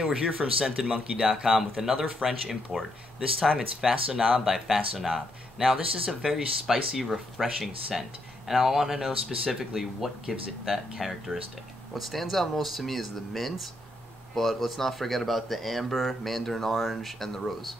here from ScentedMonkey.com with another French import. This time it's Façonnable by Façonnable. Now, this is a very spicy, refreshing scent, and I want to know specifically what gives it that characteristic. What stands out most to me is the mint, but let's not forget about the amber, mandarin orange, and the rose.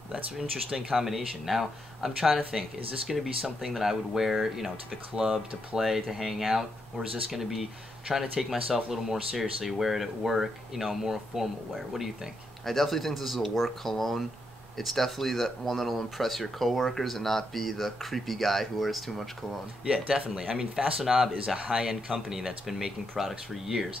That's an interesting combination. Now, I'm trying to think, is this going to be something that I would wear, you know, to the club, to play, to hang out? Or is this going to be trying to take myself a little more seriously, wear it at work, you know, more formal wear? What do you think? I definitely think this is a work cologne. It's definitely the one that'll impress your coworkers and not be the creepy guy who wears too much cologne. Yeah, definitely. I mean, Façonnable is a high-end company that's been making products for years,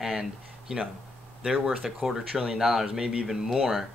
and you know, they're worth a quarter trillion dollars, maybe even more.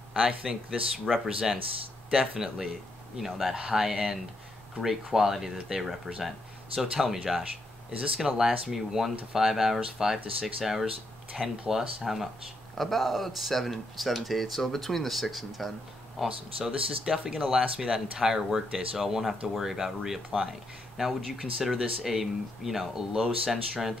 I think this represents definitely, you know, that high-end, great quality that they represent. So tell me, Josh, is this gonna last me one to five hours, five to six hours, ten plus? How much? About seven, seven to eight, so between the six and ten. Awesome. So this is definitely going to last me that entire workday, so I won't have to worry about reapplying. Now, would you consider this a you know a low scent strength,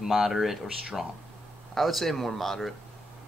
moderate, or strong? I would say more moderate.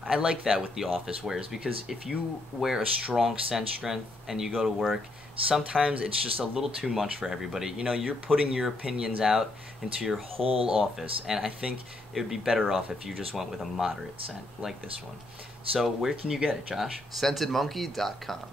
I like that with the office wears because if you wear a strong scent strength and you go to work, sometimes it's just a little too much for everybody. You know, you're putting your opinions out into your whole office, and I think it would be better off if you just went with a moderate scent like this one. So, where can you get it, Josh? ScentedMonkey.com.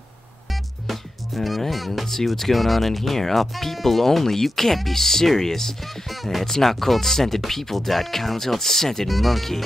Alright, let's see what's going on in here. Oh, people only. You can't be serious. It's not called scentedpeople.com, it's called Scented Monkey.